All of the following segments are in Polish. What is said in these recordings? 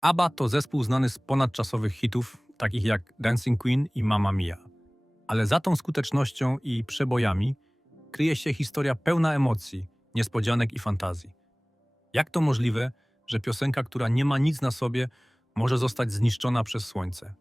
ABBA to zespół znany z ponadczasowych hitów, takich jak Dancing Queen i Mamma Mia. Ale za tą skutecznością i przebojami kryje się historia pełna emocji, niespodzianek i fantazji. Jak to możliwe, że piosenka, która nie ma nic na sobie, może zostać zniszczona przez słońce?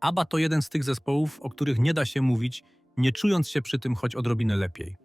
ABBA to jeden z tych zespołów, o których nie da się mówić, nie czując się przy tym choć odrobinę lepiej.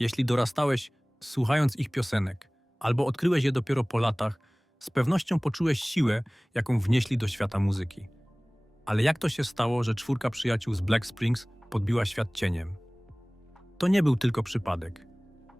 Jeśli dorastałeś słuchając ich piosenek, albo odkryłeś je dopiero po latach, z pewnością poczułeś siłę, jaką wnieśli do świata muzyki. Ale jak to się stało, że czwórka przyjaciół z Black Springs podbiła świat cieniem? To nie był tylko przypadek.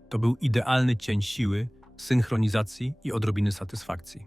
To był idealny cień siły, synchronizacji i odrobiny satysfakcji.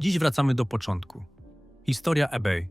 Dziś wracamy do początku. Historia eBay.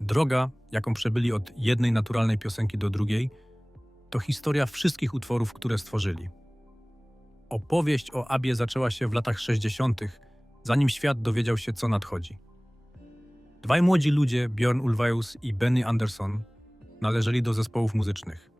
Droga, jaką przebyli od jednej naturalnej piosenki do drugiej, to historia wszystkich utworów, które stworzyli. Opowieść o Abie zaczęła się w latach 60., zanim świat dowiedział się, co nadchodzi. Dwaj młodzi ludzie, Bjorn Ulvaeus i Benny Anderson, należeli do zespołów muzycznych.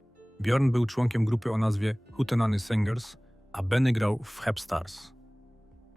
Bjorn był członkiem grupy o nazwie Hootenanny Singers, a Benny grał w Hep Stars.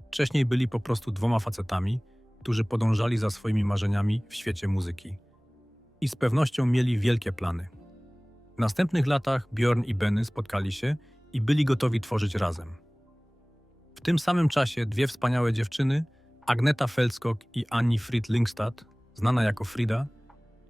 Wcześniej byli po prostu dwoma facetami, którzy podążali za swoimi marzeniami w świecie muzyki. I z pewnością mieli wielkie plany. W następnych latach Bjorn i Benny spotkali się i byli gotowi tworzyć razem. W tym samym czasie dwie wspaniałe dziewczyny, Agneta Feldskog i Annie Fried Lingstad, znana jako Frida,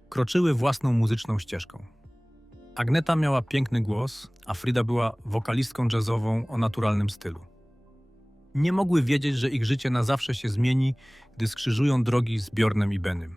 kroczyły własną muzyczną ścieżką. Agneta miała piękny głos, a Frida była wokalistką jazzową o naturalnym stylu. Nie mogły wiedzieć, że ich życie na zawsze się zmieni, gdy skrzyżują drogi z Bjornem i Benym.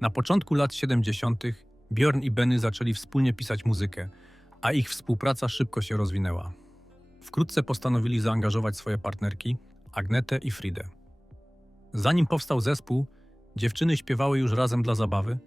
Na początku lat 70. Bjorn i Benny zaczęli wspólnie pisać muzykę, a ich współpraca szybko się rozwinęła. Wkrótce postanowili zaangażować swoje partnerki, Agnetę i Fridę. Zanim powstał zespół, dziewczyny śpiewały już razem dla zabawy,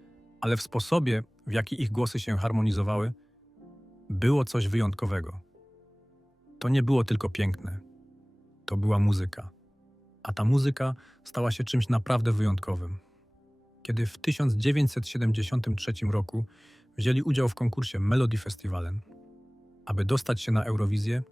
ale w sposobie, w jaki ich głosy się harmonizowały, było coś wyjątkowego. To nie było tylko piękne, to była muzyka. A ta muzyka stała się czymś naprawdę wyjątkowym. Kiedy w 1973 roku wzięli udział w konkursie Melody Festivalen, aby dostać się na Eurowizję,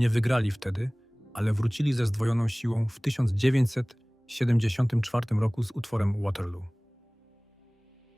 nie wygrali wtedy, ale wrócili ze zdwojoną siłą w 1974 roku z utworem Waterloo.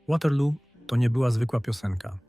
Waterloo to nie była zwykła piosenka.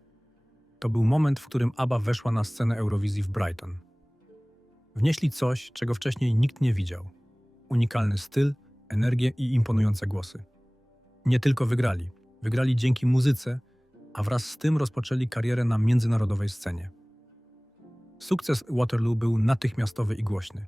To był moment, w którym ABBA weszła na scenę Eurowizji w Brighton. Wnieśli coś, czego wcześniej nikt nie widział. Unikalny styl, energię i imponujące głosy. Nie tylko wygrali, wygrali dzięki muzyce, a wraz z tym rozpoczęli karierę na międzynarodowej scenie. Sukces Waterloo był natychmiastowy i głośny.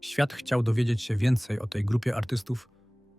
Świat chciał dowiedzieć się więcej o tej grupie artystów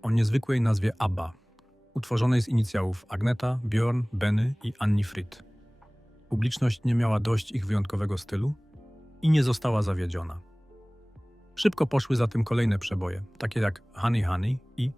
o niezwykłej nazwie ABBA, utworzonej z inicjałów Agneta, Bjorn, Benny i Annie Fried. Publiczność nie miała dość ich wyjątkowego stylu i nie została zawiedziona. Szybko poszły za tym kolejne przeboje, takie jak Honey Honey i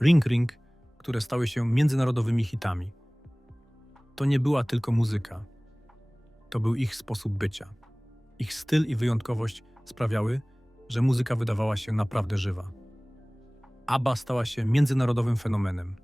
Ring Ring, które stały się międzynarodowymi hitami. To nie była tylko muzyka. To był ich sposób bycia. Ich styl i wyjątkowość sprawiały, że muzyka wydawała się naprawdę żywa. ABBA stała się międzynarodowym fenomenem.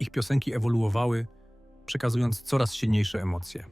Ich piosenki ewoluowały, przekazując coraz silniejsze emocje.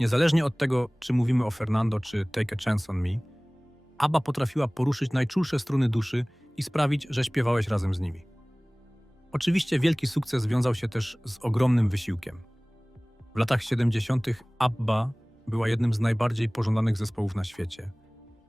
Niezależnie od tego, czy mówimy o Fernando czy Take a Chance on Me, ABBA potrafiła poruszyć najczulsze struny duszy i sprawić, że śpiewałeś razem z nimi. Oczywiście wielki sukces wiązał się też z ogromnym wysiłkiem. W latach 70. ABBA była jednym z najbardziej pożądanych zespołów na świecie.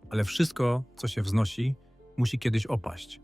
Ale wszystko, co się wznosi, musi kiedyś opaść.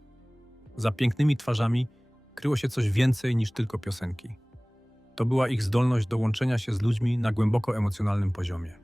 Za pięknymi twarzami kryło się coś więcej niż tylko piosenki. To była ich zdolność do łączenia się z ludźmi na głęboko emocjonalnym poziomie.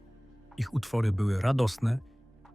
Ich utwory były radosne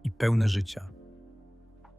i pełne życia.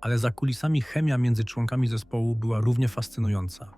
Ale za kulisami chemia między członkami zespołu była równie fascynująca,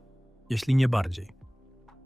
jeśli nie bardziej.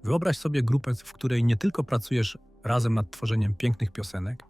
Wyobraź sobie grupę, w której nie tylko pracujesz razem nad tworzeniem pięknych piosenek,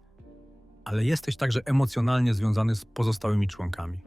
ale jesteś także emocjonalnie związany z pozostałymi członkami.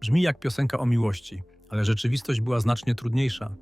Brzmi jak piosenka o miłości, ale rzeczywistość była znacznie trudniejsza.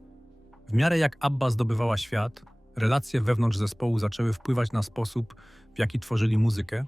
W miarę jak Abba zdobywała świat, relacje wewnątrz zespołu zaczęły wpływać na sposób, w jaki tworzyli muzykę,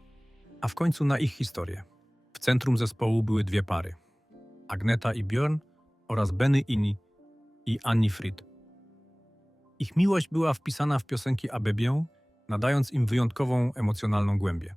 a w końcu na ich historię. W centrum zespołu były dwie pary: Agneta i Björn oraz Benny Inni i Annie Fried. Ich miłość była wpisana w piosenki Abebię, nadając im wyjątkową emocjonalną głębię.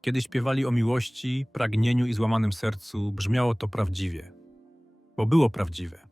Kiedy śpiewali o miłości, pragnieniu i złamanym sercu, brzmiało to prawdziwie. bo było prawdziwe.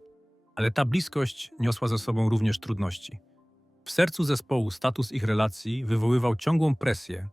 Ale ta bliskość niosła ze sobą również trudności. W sercu zespołu status ich relacji wywoływał ciągłą presję,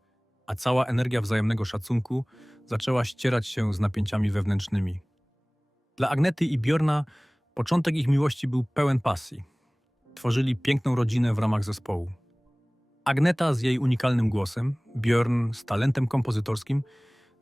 a cała energia wzajemnego szacunku zaczęła ścierać się z napięciami wewnętrznymi. Dla Agnety i Bjorna początek ich miłości był pełen pasji. Tworzyli piękną rodzinę w ramach zespołu. Agneta z jej unikalnym głosem, Bjorn z talentem kompozytorskim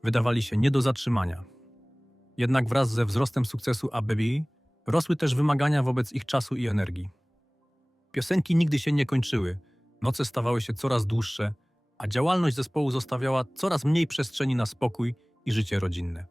wydawali się nie do zatrzymania. Jednak wraz ze wzrostem sukcesu ABB rosły też wymagania wobec ich czasu i energii. Piosenki nigdy się nie kończyły, noce stawały się coraz dłuższe, a działalność zespołu zostawiała coraz mniej przestrzeni na spokój i życie rodzinne.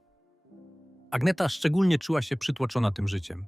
Agneta szczególnie czuła się przytłoczona tym życiem.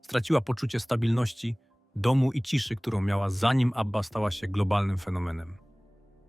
Straciła poczucie stabilności, domu i ciszy, którą miała zanim ABBA stała się globalnym fenomenem.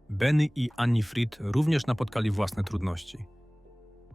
Benny i Annie Fried również napotkali własne trudności.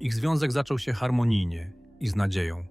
Ich związek zaczął się harmonijnie i z nadzieją.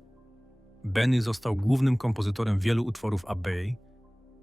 Benny został głównym kompozytorem wielu utworów ABBA,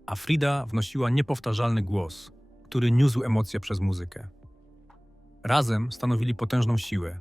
a Frida wnosiła niepowtarzalny głos, który niósł emocje przez muzykę. Razem stanowili potężną siłę,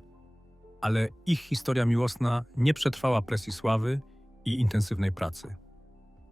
ale ich historia miłosna nie przetrwała presji sławy i intensywnej pracy.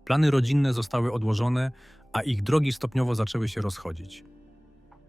Plany rodzinne zostały odłożone, a ich drogi stopniowo zaczęły się rozchodzić.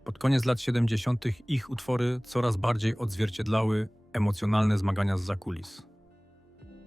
Pod koniec lat 70. ich utwory coraz bardziej odzwierciedlały emocjonalne zmagania z zakulis.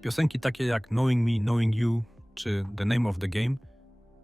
Piosenki takie jak Knowing Me, Knowing You czy The Name of the Game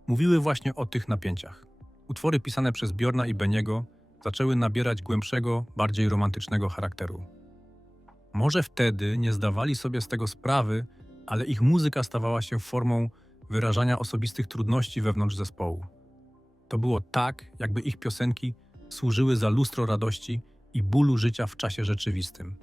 mówiły właśnie o tych napięciach. Utwory pisane przez Bjorna i Beniego zaczęły nabierać głębszego, bardziej romantycznego charakteru. Może wtedy nie zdawali sobie z tego sprawy, ale ich muzyka stawała się formą wyrażania osobistych trudności wewnątrz zespołu. To było tak, jakby ich piosenki służyły za lustro radości i bólu życia w czasie rzeczywistym.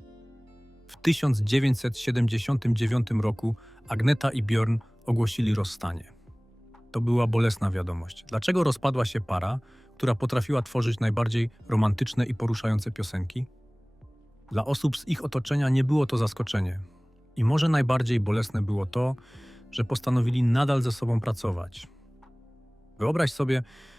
W 1979 roku Agneta i Bjorn ogłosili rozstanie. To była bolesna wiadomość. Dlaczego rozpadła się para, która potrafiła tworzyć najbardziej romantyczne i poruszające piosenki? Dla osób z ich otoczenia nie było to zaskoczenie. I może najbardziej bolesne było to, że postanowili nadal ze sobą pracować. Wyobraź sobie,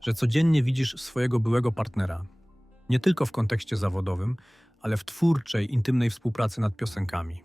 że codziennie widzisz swojego byłego partnera, nie tylko w kontekście zawodowym, ale w twórczej, intymnej współpracy nad piosenkami.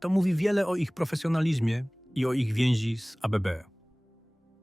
To mówi wiele o ich profesjonalizmie i o ich więzi z ABB.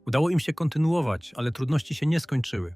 Udało im się kontynuować, ale trudności się nie skończyły.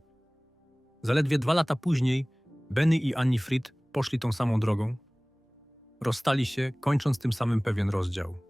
Zaledwie dwa lata później Benny i Annie Fried poszli tą samą drogą. Rozstali się, kończąc tym samym pewien rozdział.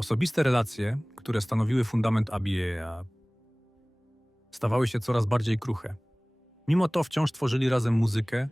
Osobiste relacje, które stanowiły fundament ABA, stawały się coraz bardziej kruche. Mimo to wciąż tworzyli razem muzykę,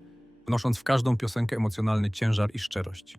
wnosząc w każdą piosenkę emocjonalny ciężar i szczerość.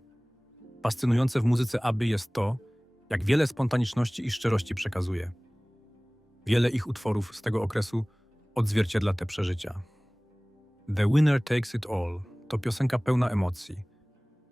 Fascynujące w muzyce Aby jest to, jak wiele spontaniczności i szczerości przekazuje. Wiele ich utworów z tego okresu odzwierciedla te przeżycia. The Winner Takes It All to piosenka pełna emocji,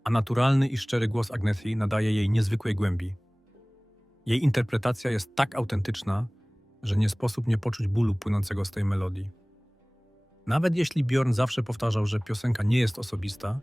a naturalny i szczery głos Agnety nadaje jej niezwykłej głębi. Jej interpretacja jest tak autentyczna, że nie sposób nie poczuć bólu płynącego z tej melodii. Nawet jeśli Bjorn zawsze powtarzał, że piosenka nie jest osobista,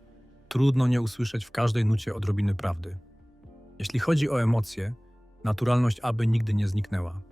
trudno nie usłyszeć w każdej nucie odrobiny prawdy. Jeśli chodzi o emocje, naturalność aby nigdy nie zniknęła.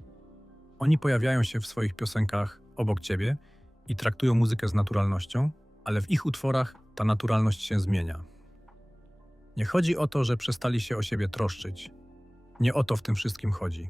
Oni pojawiają się w swoich piosenkach obok ciebie i traktują muzykę z naturalnością, ale w ich utworach ta naturalność się zmienia. Nie chodzi o to, że przestali się o siebie troszczyć. Nie o to w tym wszystkim chodzi.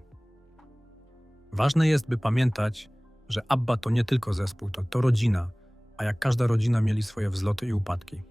Ważne jest, by pamiętać, że Abba to nie tylko zespół, to, to rodzina, a jak każda rodzina mieli swoje wzloty i upadki.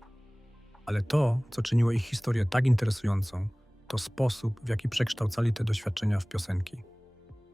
Ale to, co czyniło ich historię tak interesującą, to sposób, w jaki przekształcali te doświadczenia w piosenki.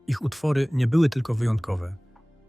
Ich utwory nie były tylko wyjątkowe,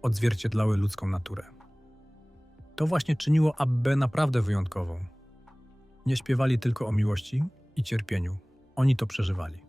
odzwierciedlały ludzką naturę. To właśnie czyniło Abbę naprawdę wyjątkową. Nie śpiewali tylko o miłości i cierpieniu, oni to przeżywali.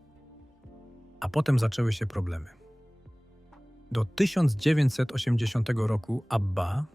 A potem zaczęły się problemy. Do 1980 roku Abba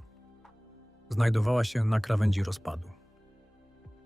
znajdowała się na krawędzi rozpadu.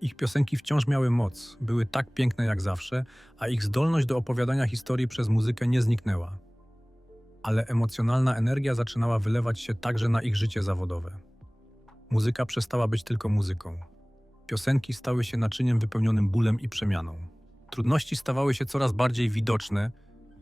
Ich piosenki wciąż miały moc, były tak piękne jak zawsze, a ich zdolność do opowiadania historii przez muzykę nie zniknęła. Ale emocjonalna energia zaczynała wylewać się także na ich życie zawodowe. Muzyka przestała być tylko muzyką. Piosenki stały się naczyniem wypełnionym bólem i przemianą. Trudności stawały się coraz bardziej widoczne,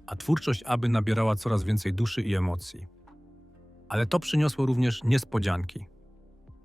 a twórczość Aby nabierała coraz więcej duszy i emocji. Ale to przyniosło również niespodzianki.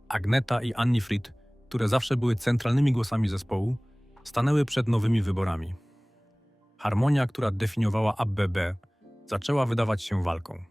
Agneta i Annie Fried, które zawsze były centralnymi głosami zespołu, stanęły przed nowymi wyborami. harmonia, która definiowała ABB, zaczęła wydawać się walką.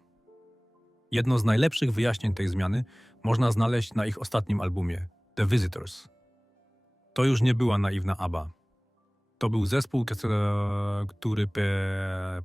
Jedno z najlepszych wyjaśnień tej zmiany można znaleźć na ich ostatnim albumie The Visitors. To już nie była naiwna ABBA. To był zespół, który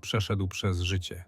przeszedł przez życie.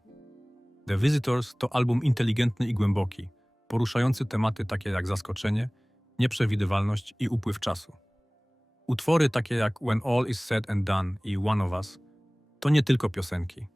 The Visitors to album inteligentny i głęboki, poruszający tematy takie jak zaskoczenie, nieprzewidywalność i upływ czasu. Utwory takie jak When All Is Said and Done i One of Us to nie tylko piosenki.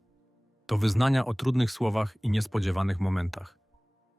To wyznania o trudnych słowach i niespodziewanych momentach.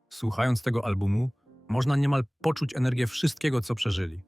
Słuchając tego albumu, można niemal poczuć energię wszystkiego, co przeżyli.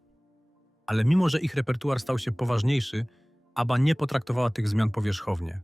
Ale mimo, że ich repertuar stał się poważniejszy, ABBA nie potraktowała tych zmian powierzchownie.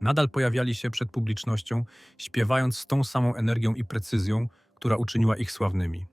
Nadal pojawiali się przed publicznością, śpiewając z tą samą energią i precyzją, która uczyniła ich sławnymi.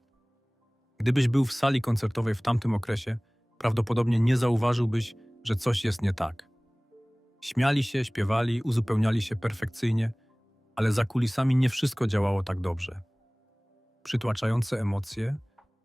Gdybyś był w sali koncertowej w tamtym okresie, prawdopodobnie nie zauważyłbyś, że coś jest nie tak. Śmiali się, śpiewali, uzupełniali się perfekcyjnie, ale za kulisami nie wszystko działało tak dobrze. Przytłaczające emocje,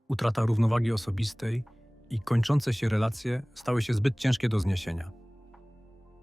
utrata równowagi osobistej i kończące się relacje stały się zbyt ciężkie do zniesienia.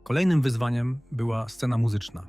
Kolejnym wyzwaniem była scena muzyczna.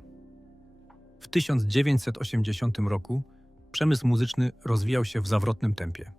W 1980 roku przemysł muzyczny rozwijał się w zawrotnym tempie.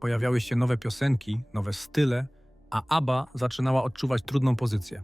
Pojawiały się nowe piosenki, nowe style, a ABBA zaczynała odczuwać trudną pozycję.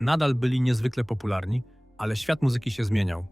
Nadal byli niezwykle popularni, ale świat muzyki się zmieniał.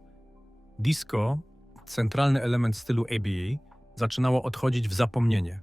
Disco, centralny element stylu ABA, zaczynało odchodzić w zapomnienie.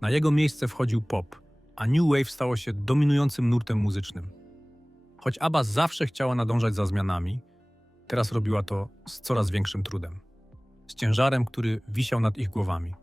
Na jego miejsce wchodził pop, a New Wave stało się dominującym nurtem muzycznym. Choć ABBA zawsze chciała nadążać za zmianami, teraz robiła to z coraz większym trudem. Z ciężarem, który wisiał nad ich głowami.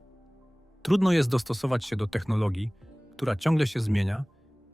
Trudno jest dostosować się do technologii, która ciągle się zmienia,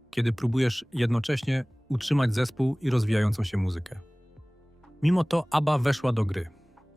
kiedy próbujesz jednocześnie utrzymać zespół i rozwijającą się muzykę. Mimo to ABBA weszła do gry.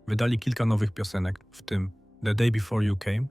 Wydali kilka nowych piosenek, w tym The Day Before You Came,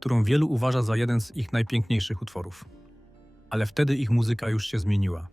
którą wielu uważa za jeden z ich najpiękniejszych utworów. Ale wtedy ich muzyka już się zmieniła.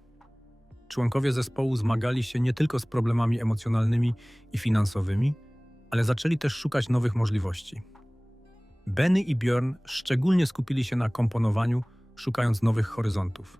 Członkowie zespołu zmagali się nie tylko z problemami emocjonalnymi i finansowymi, ale zaczęli też szukać nowych możliwości. Benny i Björn szczególnie skupili się na komponowaniu, szukając nowych horyzontów.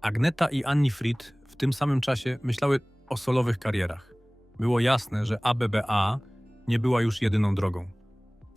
Agneta i Anni Fried w tym samym czasie myślały o solowych karierach. Było jasne, że ABBA nie była już jedyną drogą.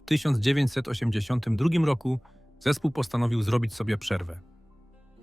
W 1982 roku zespół postanowił zrobić sobie przerwę.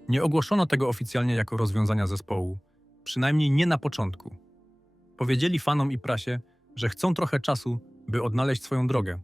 Nie ogłoszono tego oficjalnie jako rozwiązania zespołu, przynajmniej nie na początku. Powiedzieli fanom i prasie, że chcą trochę czasu, by odnaleźć swoją drogę.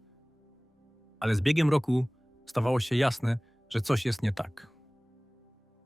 Ale z biegiem roku stawało się jasne, że coś jest nie tak.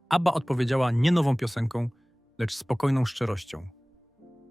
Abba odpowiedziała nie nową piosenką, lecz spokojną szczerością.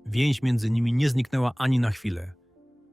Więź między nimi nie zniknęła ani na chwilę.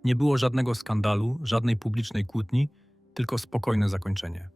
Nie było żadnego skandalu, żadnej publicznej kłótni, tylko spokojne zakończenie.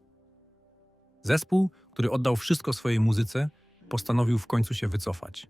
Zespół, który oddał wszystko swojej muzyce, postanowił w końcu się wycofać.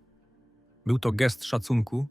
Był to gest szacunku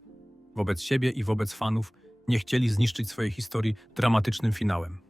wobec siebie i wobec fanów, nie chcieli zniszczyć swojej historii dramatycznym finałem.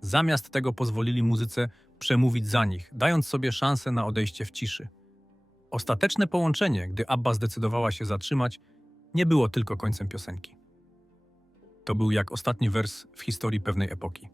Zamiast tego pozwolili muzyce przemówić za nich, dając sobie szansę na odejście w ciszy. Ostateczne połączenie, gdy Abba zdecydowała się zatrzymać, nie było tylko końcem piosenki. To był jak ostatni wers w historii pewnej epoki.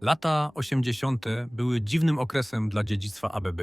Lata 80. były dziwnym okresem dla dziedzictwa ABB.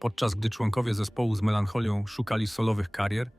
Podczas gdy członkowie zespołu z melancholią szukali solowych karier,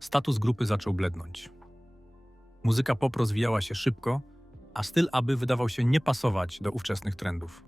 status grupy zaczął blednąć. Muzyka pop rozwijała się szybko, a styl Aby wydawał się nie pasować do ówczesnych trendów.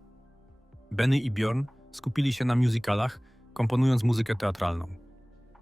Benny i Bjorn skupili się na musicalach, komponując muzykę teatralną.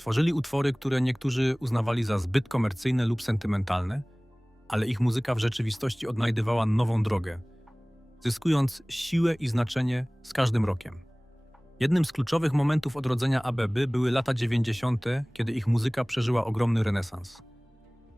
Tworzyli utwory, które niektórzy uznawali za zbyt komercyjne lub sentymentalne, ale ich muzyka w rzeczywistości odnajdywała nową drogę, zyskując siłę i znaczenie z każdym rokiem. Jednym z kluczowych momentów odrodzenia ABB były lata 90., kiedy ich muzyka przeżyła ogromny renesans.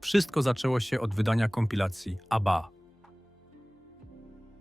Wszystko zaczęło się od wydania kompilacji ABBA.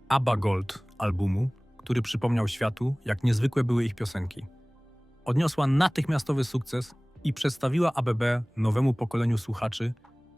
ABBA Gold albumu, który przypomniał światu, jak niezwykłe były ich piosenki. Odniosła natychmiastowy sukces i przedstawiła ABB nowemu pokoleniu słuchaczy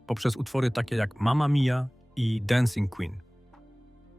poprzez utwory takie jak Mamma Mia i Dancing Queen.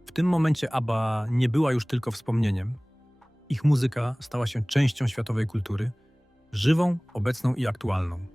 W tym momencie ABBA nie była już tylko wspomnieniem. Ich muzyka stała się częścią światowej kultury, żywą, obecną i aktualną.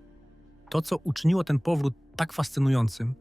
To, co uczyniło ten powrót tak fascynującym,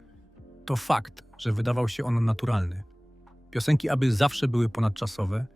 to fakt, że wydawał się on naturalny. Piosenki aby zawsze były ponadczasowe,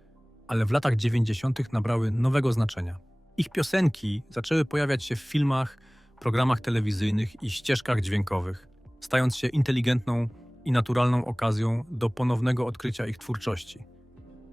ale w latach 90. nabrały nowego znaczenia. Ich piosenki zaczęły pojawiać się w filmach, programach telewizyjnych i ścieżkach dźwiękowych, stając się inteligentną i naturalną okazją do ponownego odkrycia ich twórczości.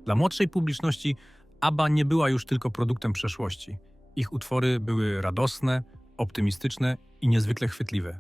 Dla młodszej publiczności ABBA nie była już tylko produktem przeszłości. Ich utwory były radosne, optymistyczne i niezwykle chwytliwe.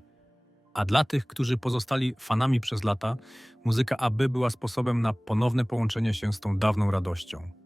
A dla tych, którzy pozostali fanami przez lata, muzyka ABBY była sposobem na ponowne połączenie się z tą dawną radością.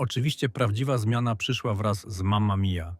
Oczywiście prawdziwa zmiana przyszła wraz z Mamma Mia,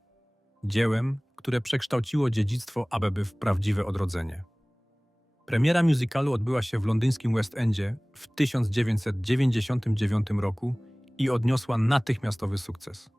dziełem, które przekształciło dziedzictwo ABBY w prawdziwe odrodzenie. Premiera musicalu odbyła się w londyńskim West Endzie w 1999 roku i odniosła natychmiastowy sukces.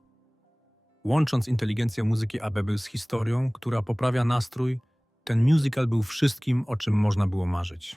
Łącząc inteligencję muzyki ABBY z historią, która poprawia nastrój, ten musical był wszystkim, o czym można było marzyć.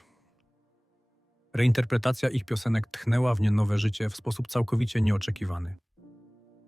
Reinterpretacja ich piosenek tchnęła w nie nowe życie w sposób całkowicie nieoczekiwany.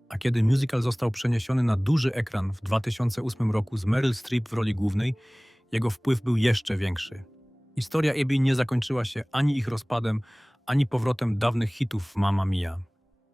A kiedy musical został przeniesiony na duży ekran w 2008 roku z Meryl Streep w roli głównej, jego wpływ był jeszcze większy. Historia Abby nie zakończyła się ani ich rozpadem, ani powrotem dawnych hitów Mamma Mia.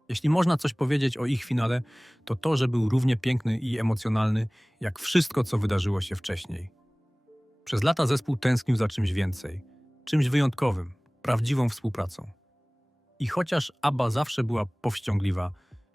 Jeśli można coś powiedzieć o ich finale, to to, że był równie piękny i emocjonalny, jak wszystko, co wydarzyło się wcześniej. Przez lata zespół tęsknił za czymś więcej, czymś wyjątkowym, prawdziwą współpracą. I chociaż ABBA zawsze była powściągliwa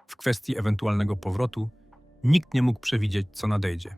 w kwestii ewentualnego powrotu, nikt nie mógł przewidzieć, co nadejdzie.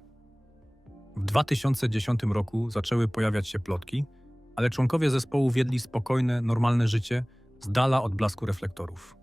W 2010 roku zaczęły pojawiać się plotki, ale członkowie zespołu wiedli spokojne, normalne życie z dala od blasku reflektorów.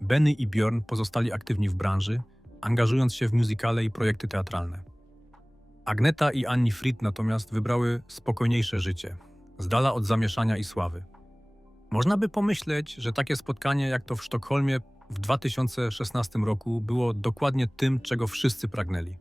Benny i Björn pozostali aktywni w branży, angażując się w musicale i projekty teatralne. Agneta i Anni Fried natomiast wybrały spokojniejsze życie, z dala od zamieszania i sławy. Można by pomyśleć, że takie spotkanie jak to w Sztokholmie w 2016 roku było dokładnie tym, czego wszyscy pragnęli.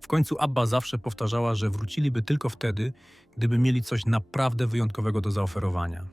W końcu Abba zawsze powtarzała, że wróciliby tylko wtedy, gdyby mieli coś naprawdę wyjątkowego do zaoferowania.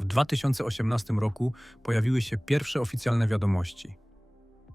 W 2018 roku pojawiły się pierwsze oficjalne wiadomości.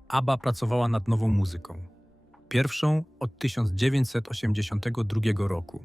ABBA pracowała nad nową muzyką. Pierwszą od 1982 roku.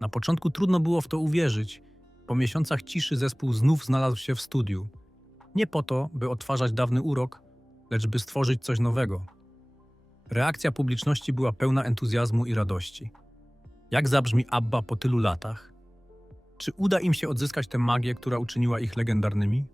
Na początku trudno było w to uwierzyć. Po miesiącach ciszy zespół znów znalazł się w studiu. Nie po to, by odtwarzać dawny urok, lecz by stworzyć coś nowego. Reakcja publiczności była pełna entuzjazmu i radości. Jak zabrzmi Abba po tylu latach? Czy uda im się odzyskać tę magię, która uczyniła ich legendarnymi?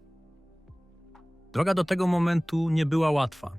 Droga do tego momentu nie była łatwa.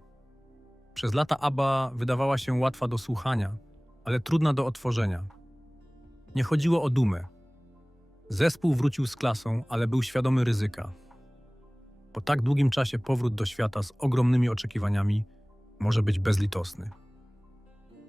Przez lata ABBA wydawała się łatwa do słuchania, ale trudna do otworzenia. Nie chodziło o dumę. Zespół wrócił z klasą, ale był świadomy ryzyka. Po tak długim czasie powrót do świata z ogromnymi oczekiwaniami może być bezlitosny.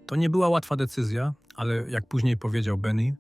To nie była łatwa decyzja, ale jak później powiedział Benny,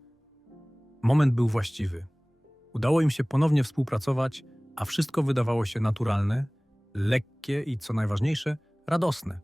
moment był właściwy. Udało im się ponownie współpracować, a wszystko wydawało się naturalne, lekkie i co najważniejsze, radosne.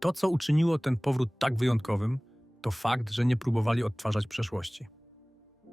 To, co uczyniło ten powrót tak wyjątkowym, to fakt, że nie próbowali odtwarzać przeszłości.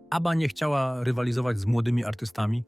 ABBA nie chciała rywalizować z młodymi artystami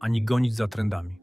ani gonić za trendami.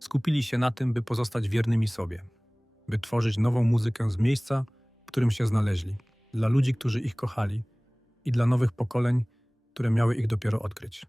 Skupili się na tym, by pozostać wiernymi sobie, by tworzyć nową muzykę z miejsca, w którym się znaleźli, dla ludzi, którzy ich kochali i dla nowych pokoleń, które miały ich dopiero odkryć.